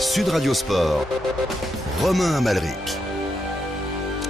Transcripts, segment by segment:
Sud Radio Sport, Romain Amalric.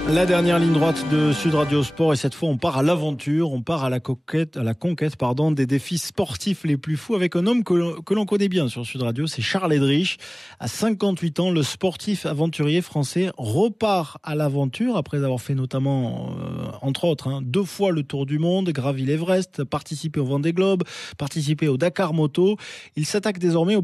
La dernière ligne droite de Sud Radio Sport et cette fois on part à l'aventure, on part à la conquête, à la conquête pardon, des défis sportifs les plus fous avec un homme que, l'on connaît bien sur Sud Radio, c'est Charles Edrich. À 58 ans, le sportif aventurier français repart à l'aventure après avoir fait notamment, euh, entre autres, hein, deux fois le Tour du Monde, gravi l'Everest, participé au Vendée Globe, participé au Dakar Moto. Il s'attaque désormais au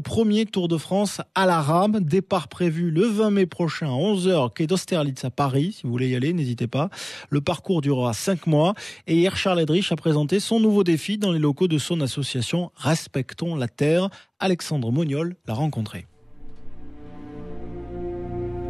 premier Tour de France à la rame, départ prévu le 20 mai prochain à 11h quai d'Austerlitz à Paris, si vous voulez n'hésitez pas. Le parcours durera 5 mois et hier Charles Edrich a présenté son nouveau défi dans les locaux de son association Respectons la Terre. Alexandre Moniol l'a rencontré.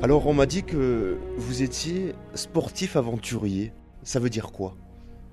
Alors on m'a dit que vous étiez sportif aventurier. Ça veut dire quoi?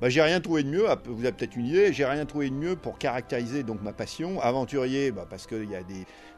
Bah, j'ai rien trouvé de mieux, vous avez peut-être une idée, j'ai rien trouvé de mieux pour caractériser donc ma passion. Aventurier, bah, parce qu'il y a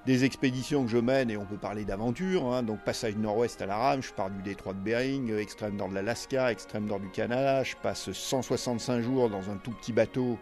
des, expéditions que je mène et on peut parler d'aventure. Hein. donc passage nord-ouest à la rame, je pars du détroit de Bering, euh, extrême nord de l'Alaska, extrême nord du Canada, je passe 165 jours dans un tout petit bateau.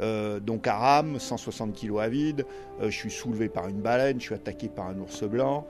Euh, donc à rame, 160 kg à vide, euh, je suis soulevé par une baleine, je suis attaqué par un ours blanc,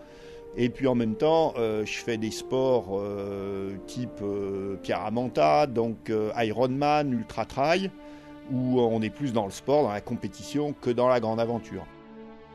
et puis en même temps, euh, je fais des sports euh, type euh, Pierre donc Ironman, Ultra Trail, où on est plus dans le sport, dans la compétition, que dans la grande aventure.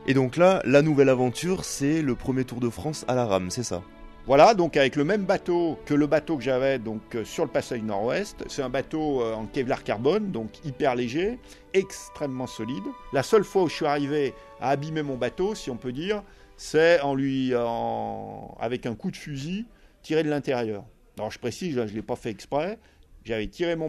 Et donc là, la nouvelle aventure, c'est le premier Tour de France à la rame, c'est ça? Voilà, donc avec le même bateau que le bateau que j'avais donc sur le passage nord-ouest. C'est un bateau en Kevlar carbone, donc hyper léger, extrêmement solide. La seule fois où je suis arrivé à abîmer mon bateau, si on peut dire, c'est en lui, avec un coup de fusil, tiré de l'intérieur. Alors je précise, je ne l'ai pas fait exprès. J'avais tiré mon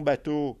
bateau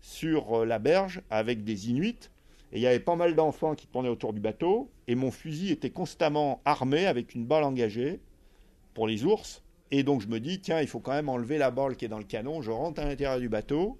sur euh, la berge avec des Inuits. Et il y avait pas mal d'enfants qui tournaient autour du bateau. Et mon fusil était constamment armé avec une balle engagée pour les ours. Et donc je me dis, tiens, il faut quand même enlever la balle qui est dans le canon. Je rentre à l'intérieur du bateau,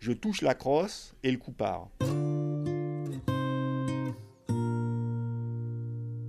je touche la crosse et le coup part.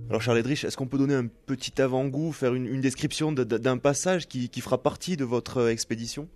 Alors Charles Edrich, est-ce qu'on peut donner un petit avant-goût, faire une, description d'un passage qui, fera partie de votre euh, expédition?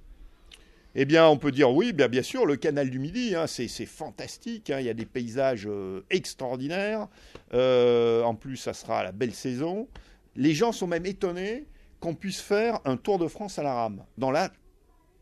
Eh bien, on peut dire oui, bien, sûr, le canal du Midi, hein, c'est fantastique, hein, il y a des paysages euh, extraordinaires, euh, en plus ça sera la belle saison. Les gens sont même étonnés qu'on puisse faire un Tour de France à la rame, dans la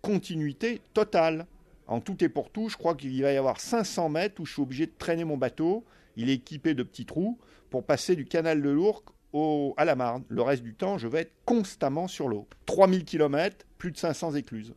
continuité totale. En tout et pour tout, je crois qu'il va y avoir 500 mètres où je suis obligé de traîner mon bateau, il est équipé de petits trous, pour passer du canal de l'Ourcq au, à la Marne. Le reste du temps, je vais être constamment sur l'eau. 3000 km, plus de 500 écluses.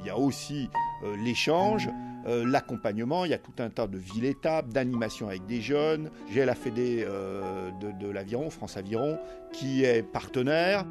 Il y a aussi euh, l'échange, euh, l'accompagnement, il y a tout un tas de villes-étapes, d'animations avec des jeunes. J'ai la Fédé euh, de, l'Aviron, France Aviron, qui est partenaire.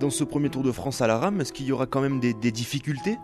Dans ce premier Tour de France à la rame, est-ce qu'il y aura quand même des difficultés?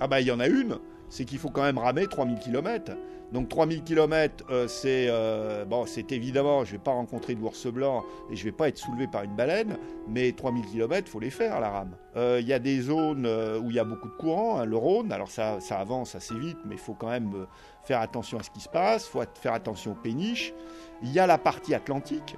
Ah bah il y en a une, c'est qu'il faut quand même ramer 3000 km. Donc 3000 km, euh, c'est euh, bon, c'est évidemment, je vais pas rencontrer d'ours blanc et je vais pas être soulevé par une baleine, mais 3000 km, faut les faire à la rame. Euh, il y a des zones où il y a beaucoup de courant, hein, le Rhône, alors ça, ça avance assez vite, mais il faut quand même faire attention à ce qui se passe, il faut faire attention aux péniches. Il y a la partie atlantique.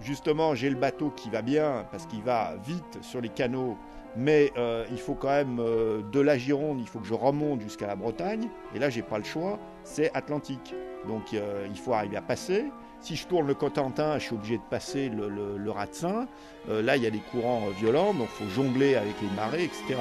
Justement, j'ai le bateau qui va bien parce qu'il va vite sur les canaux mais euh, il faut quand même euh, de la Gironde, il faut que je remonte jusqu'à la Bretagne, et là j'ai pas le choix, c'est Atlantique. Donc euh, il faut arriver à passer. Si je tourne le Cotentin, je suis obligé de passer le, le, Ratsin. là il y a des courants violents, donc il faut jongler avec les marées, etc.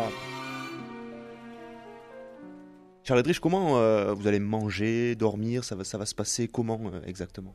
Charles Edrich, comment vous allez manger, dormir ça va se passer comment exactement?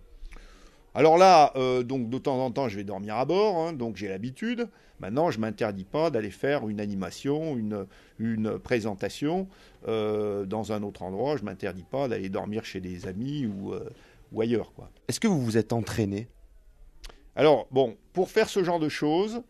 Alors là, euh, donc de temps en temps, je vais dormir à bord, hein, donc j'ai l'habitude. Maintenant, je ne m'interdis pas d'aller faire une animation, une, une présentation euh, dans un autre endroit. Je ne m'interdis pas d'aller dormir chez des amis ou, euh, ou ailleurs. Est-ce que vous vous êtes entraîné? Alors, bon, pour faire ce genre de choses,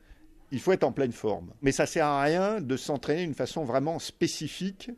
il faut être en pleine forme. Mais ça ne sert à rien de s'entraîner d'une façon vraiment spécifique.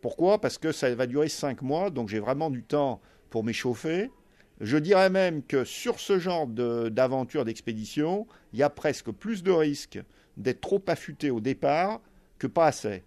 Pourquoi? Parce que ça va durer 5 mois, donc j'ai vraiment du temps pour m'échauffer je dirais même que sur ce genre d'aventure, d'expédition, il y a presque plus de risques d'être trop affûté au départ que pas assez.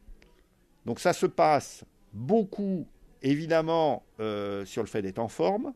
Donc ça se passe beaucoup, évidemment, euh, sur le fait d'être en forme.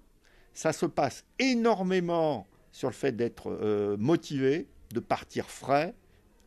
Ça se passe énormément sur le fait d'être euh, motivé, de partir frais,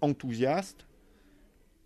enthousiaste.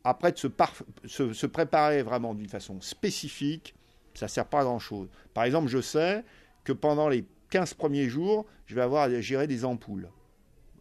Après, de se, se préparer vraiment d'une façon spécifique, Ça sert pas à grand-chose. Par exemple, je sais que pendant les 15 premiers jours, je vais avoir à gérer des ampoules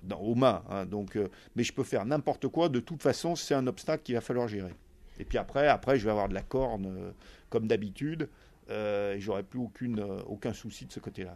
dans, aux mains. hein, donc, euh, mais je peux faire n'importe quoi. De toute façon, c'est un obstacle qu'il va falloir gérer. Et puis après, après, je vais avoir de la corne euh, comme d'habitude. Euh, et j'aurai plus aucune, euh, aucun souci de ce côté-là.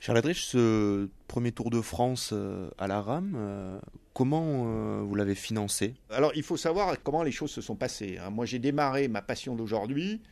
Charles Edrich, ce premier Tour de France à la rame, comment vous l'avez financé? Alors, il faut savoir comment les choses se sont passées. hein. Moi, j'ai démarré ma passion d'aujourd'hui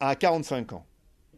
à 45 ans.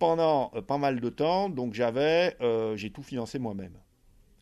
Pendant euh, pas mal de temps, donc j'avais, euh, j'ai tout financé moi-même.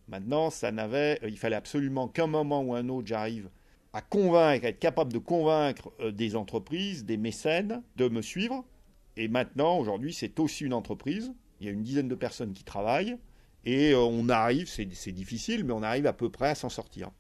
Maintenant, ça n'avait, euh, il fallait absolument qu'un moment ou un autre, j'arrive à convaincre, à être capable de convaincre des entreprises, des mécènes, de me suivre. Et maintenant, aujourd'hui, c'est aussi une entreprise. Il y a une dizaine de personnes qui travaillent. Et on arrive, c'est difficile, mais on arrive à peu près à s'en sortir.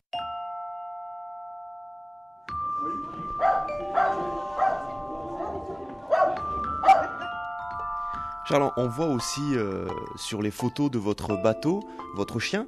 Charles, on voit aussi euh, sur les photos de votre bateau, votre chien.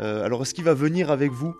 Euh, alors, est-ce qu'il va venir avec vous?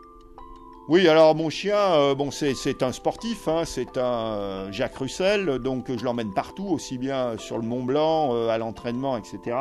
Oui, alors mon chien, euh, c'est un sportif, hein, c'est un Jacques Russell, donc je l'emmène partout, aussi bien sur le Mont Blanc, à l'entraînement, etc.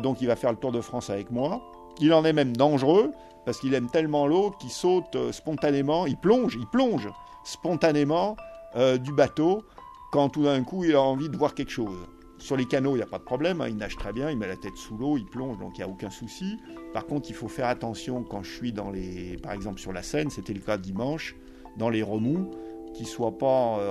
Donc il va faire le Tour de France avec moi. Il en est même dangereux, parce qu'il aime tellement l'eau qu'il saute spontanément, il plonge, il plonge spontanément du bateau quand tout d'un coup il a envie de voir quelque chose. Sur les canaux, il n'y a pas de problème, hein, il nage très bien, il met la tête sous l'eau, il plonge, donc il n'y a aucun souci. Par contre, il faut faire attention quand je suis dans les, par exemple sur la Seine, c'était le cas dimanche, dans les remous, qu'il ne soit pas euh,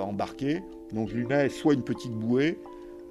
embarqué. Donc je lui mets soit une petite bouée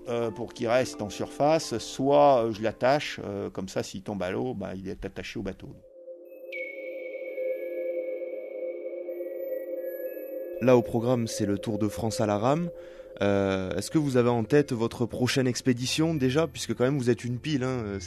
euh, pour qu'il reste en surface, soit euh, je l'attache, comme ça s'il tombe à l'eau, bah, il est attaché au bateau. Là, au programme, c'est le Tour de France à la rame. Euh, est-ce que vous avez en tête votre prochaine expédition déjà Puisque quand même, vous êtes une pile. hein.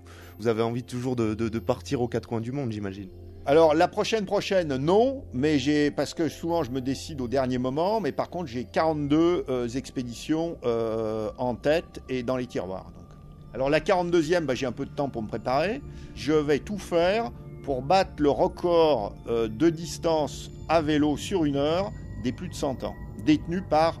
Vous avez envie toujours de partir aux quatre coins du monde, j'imagine. Alors la prochaine prochaine non, mais j'ai parce que souvent je me décide au dernier moment, mais par contre j'ai 42 euh, expéditions euh, en tête et dans les tiroirs. Donc. Alors la 42e, bah, j'ai un peu de temps pour me préparer. Je vais tout faire pour battre le record euh, de distance à vélo sur une heure des plus de 100 ans, détenu par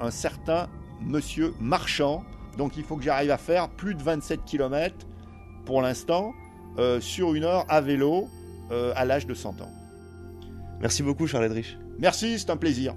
un certain monsieur Marchand. Donc il faut que j'arrive à faire plus de 27 km pour l'instant euh, sur une heure à vélo euh, à l'âge de 100 ans. Merci beaucoup, Charles Edrich. Merci, c'est un plaisir.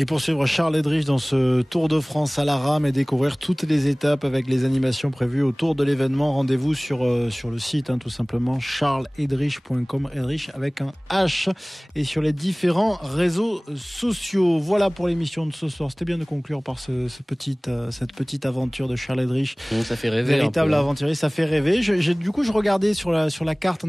Et pour suivre Charles Edrich dans ce Tour de France à la rame et découvrir toutes les étapes avec les animations prévues autour de l'événement, rendez-vous sur, euh, sur le site, hein, tout simplement, charlesedrich.com, Edrich avec un H, et sur les différents réseaux sociaux. Voilà pour l'émission de ce soir. C'était bien de conclure par ce, ce petit, euh, cette petite aventure de Charles Edrich. Bon, ça fait rêver. Véritable peu. aventurier, ça fait rêver. Je- du coup, je regardais sur la, sur la carte, en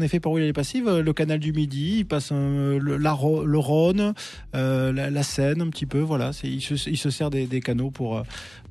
effet, par où il allait passer, euh, le canal du Midi, il passe euh, le, la Ro- le Rhône, la, la Seine, un petit peu, voilà. Il se, sert des, des canaux pour, euh,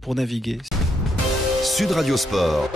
pour naviguer. Sud Radio Sport.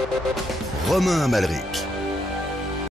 Romain Amalric.